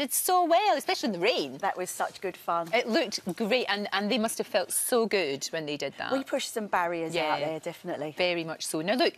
did so well, especially in the rain. That was such good fun. It looked great, and, and they must have felt so good when they did that. We pushed some barriers Yeah. out there, definitely. Very much so. Now, look,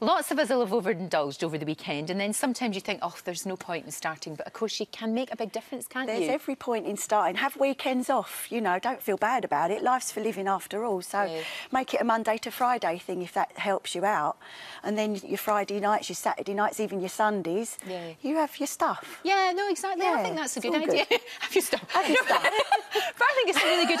lots of us will have overindulged over the weekend, and then sometimes you think, oh, there's no point in starting. But of course, you can make a big difference, can't There's you? There's every point in starting. Have weekends off, you know, don't feel bad about it. Life's for living after all. So Yeah. make it a Monday to Friday thing if that helps you out. And then your Friday nights, your Saturday nights, even your Sundays, Yeah. you have your stuff. Yeah, no, exactly. I think that's a good idea. good. Have you stopped? Have your stuff. but I think it's a really good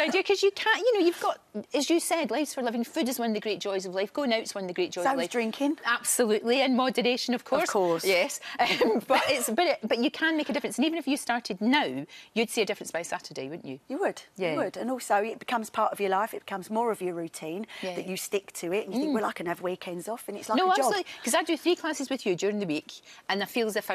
idea because you can't, you know, you've got, as you said, life's for living. Food is one of the great joys of life. Going out's one of the great joys So of life. drinking. Absolutely, in moderation, of course. Of course. Yes, um, but it's but it, but you can make a difference. And even if you started now, you'd see a difference by Saturday, wouldn't you? You would, Yeah. you would. And also it becomes part of your life, it becomes more of your routine Yeah. that you stick to it and you think, well, I can have weekends off and it's like no, a job. absolutely. Because I do three classes with you during the week, and I feel as if I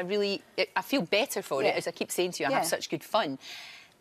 really, I feel better for Yeah. it. As I keep saying to you, I have such good fun.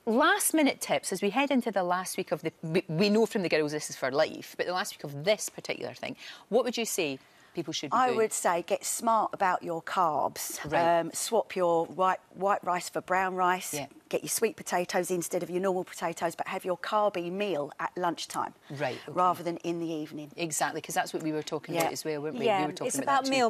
Last minute tips as we head into the last week of the. we- We know from the girls this is for life, but the last week of this particular thing, what would you say people should be I doing? would say get smart about your carbs. Right. Um, swap your white, white rice for brown rice. Yeah. Get your sweet potatoes instead of your normal potatoes, but have your carby meal at lunchtime. Right, okay. Rather than in the evening. Exactly, because that's what we were talking Yeah. about as well, weren't we? we Yeah, were talking it's about, about meal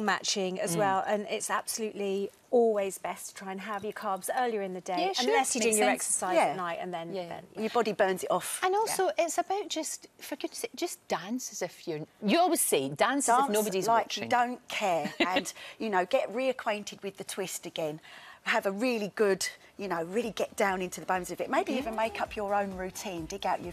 matching as well, and it's absolutely always best to try and have your carbs earlier in the day, Yeah, sure, unless you're doing your sense. exercise Yeah. at night, and then, Yeah. then Your body burns it off. And also, it's about just, for goodness sake, just dance as if you're. You always say dance, as if Dance nobody's like watching. you don't care, and you know, get reacquainted with the twist again. Have a really good, you know, really get down into the bones of it. Maybe even make up your own routine. Dig out your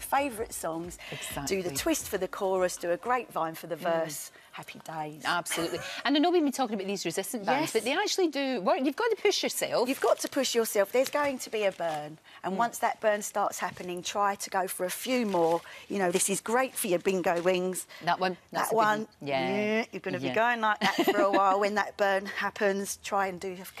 favourite songs. Do the twist for the chorus. Do a grapevine for the mm. verse. Happy days. Absolutely. And I know we've been talking about these resistant bands, Yes. but they actually do work. You've got to push yourself. You've got to push yourself. There's going to be a burn. Mm. And once that burn starts happening, try to go for a few more. You know, this is great for your bingo wings. That one, that one. one. Yeah. You're going to Yeah. be going like that for a while. When that burn happens, try and do a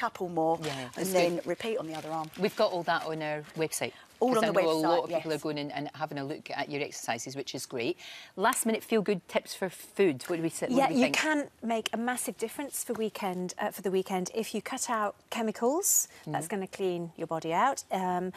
couple more. Yeah, and then good. repeat on the other arm. We've got all that on our website. All on I the know a lot website, of people are going in and having a look at your exercises, which is great. Last minute feel good tips for food. What do we say? Yeah, you think? can make a massive difference for weekend uh, for the weekend if you cut out chemicals. Mm. That's going to clean your body out. Um,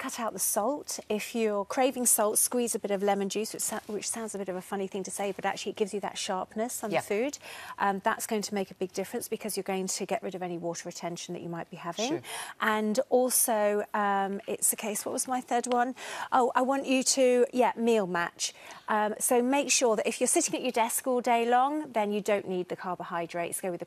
cut out the salt. If you're craving salt, squeeze a bit of lemon juice, which, which sounds a bit of a funny thing to say, but actually it gives you that sharpness on the food. Um, that's going to make a big difference because you're going to get rid of any water retention that you might be having. Sure. And also, um, it's the case. What was my third one? Oh, I want you to, yeah, meal match. Um, so make sure that if you're sitting at your desk all day long, then you don't need the carbohydrates. Go with the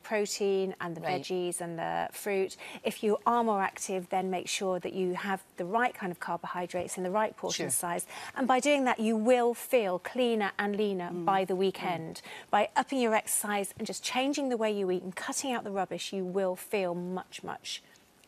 protein and the Right. veggies and the fruit. If you are more active, then make sure that you have the right kind of carbohydrates in the right portion Sure. size. And by doing that, you will feel cleaner and leaner Mm. by the weekend. By upping your exercise and just changing the way you eat and cutting out the rubbish, you will feel much, much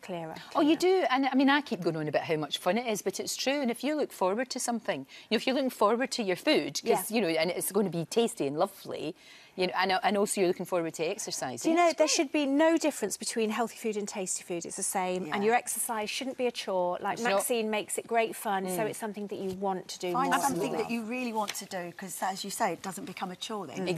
clearer. Oh, you do, and I mean, I keep going on about how much fun it is, but it's true. And if you look forward to something, you know, if you're looking forward to your food, because Yeah. you know, and it's going to be tasty and lovely, you know, and, and also you're looking forward to exercise. Do you know there great. should be no difference between healthy food and tasty food? It's the same, and your exercise shouldn't be a chore. Like It's not- Maxine makes it great fun, so mm. it's something that you want to do Find more. something more that you really want to do because, as you say, it doesn't become a chore then. It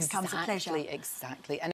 becomes a pleasure. Exactly, exactly. And